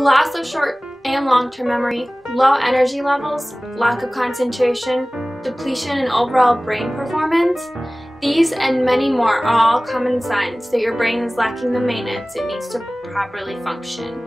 Loss of short and long-term memory, low energy levels, lack of concentration, depletion in overall brain performance, these and many more are all common signs that your brain is lacking the maintenance it needs to properly function.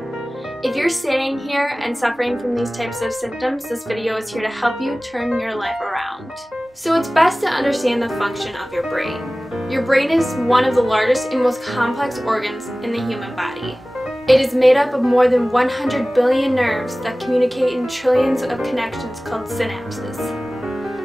If you're sitting here and suffering from these types of symptoms, this video is here to help you turn your life around. So it's best to understand the function of your brain. Your brain is one of the largest and most complex organs in the human body. It is made up of more than 100 billion nerves that communicate in trillions of connections called synapses.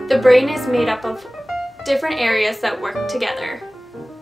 The brain is made up of different areas that work together.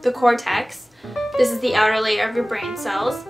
The cortex, this is the outer layer of your brain cells.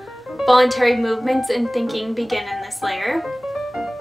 Voluntary movements and thinking begin in this layer.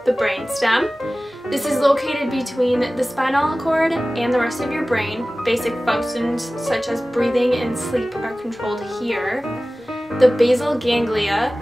The brainstem, this is located between the spinal cord and the rest of your brain. Basic functions such as breathing and sleep are controlled here. The basal ganglia,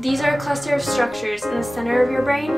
these are a cluster of structures in the center of your brain.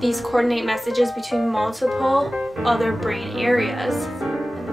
These coordinate messages between multiple other brain areas.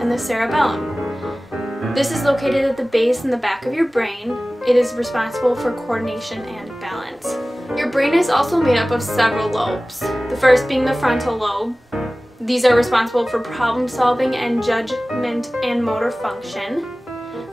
And the cerebellum. This is located at the base and the back of your brain. It is responsible for coordination and balance. Your brain is also made up of several lobes, the first being the frontal lobe. These are responsible for problem solving and judgment and motor function.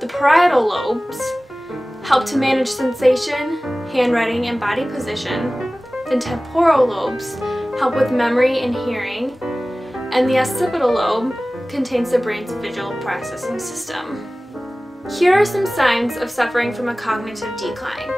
The parietal lobes help to manage sensation, handwriting, and body position. The temporal lobes help with memory and hearing. And the occipital lobe contains the brain's visual processing system. Here are some signs of suffering from a cognitive decline.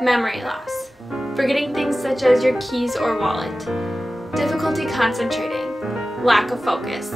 Memory loss. Forgetting things such as your keys or wallet. Difficulty concentrating. Lack of focus.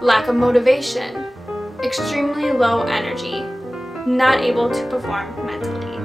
Lack of motivation. Extremely low energy not able to perform mentally.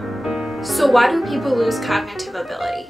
So why do people lose cognitive ability?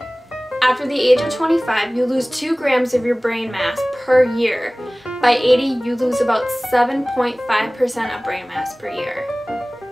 After the age of 25, you lose 2 grams of your brain mass per year. By 80, you lose about 7.5% of brain mass per year.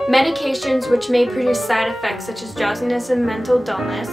Medications which may produce side effects such as drowsiness and mental dullness,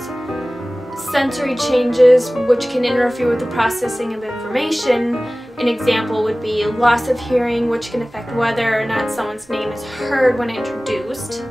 sensory changes which can interfere with the processing of information. An example would be loss of hearing which can affect whether or not someone's name is heard when introduced.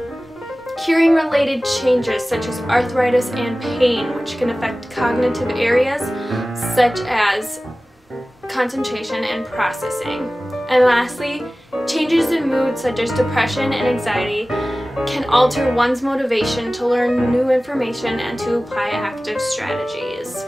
Hearing related changes such as arthritis and pain which can affect cognitive areas such as concentration and processing. And lastly, changes in mood such as depression and anxiety can alter one's motivation to learn new information and to apply active strategies.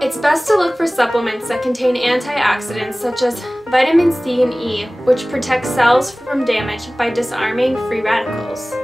It's best to look for supplements that contain antioxidants such as vitamin C and E, which protect cells from damage by disarming free radicals.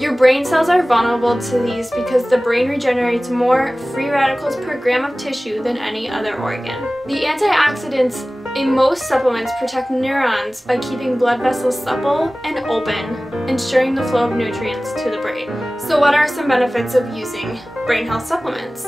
Your brain cells are vulnerable to these because the brain regenerates more free radicals per gram of tissue than any other organ. The antioxidants in most supplements protect neurons by keeping blood vessels supple and open, ensuring the flow of nutrients to the brain. So what are some benefits of using brain health supplements?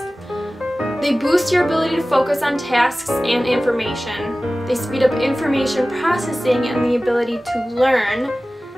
They boost your ability to focus on tasks and information. They speed up information processing and the ability to learn.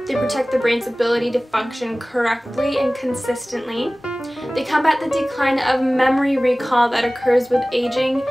They protect the brain's ability to function correctly and consistently. They combat the decline of memory recall that occurs with aging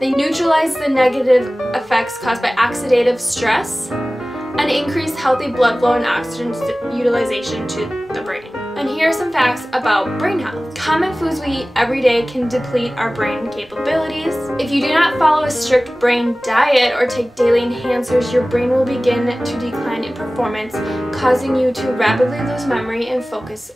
they neutralize the negative effects caused by oxidative stress and increase healthy blood flow and oxygen utilization to the brain. Here are some facts about brain health. Common foods we eat every day can deplete our brain capabilities. If you do not follow a strict brain diet or take daily enhancers, your brain will begin to decline in performance, causing you to rapidly lose memory and focus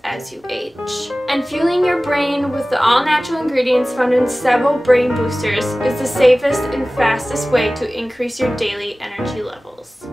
as you age. And fueling your brain with the all-natural ingredients found in several brain boosters is the safest and fastest way to increase your daily energy levels.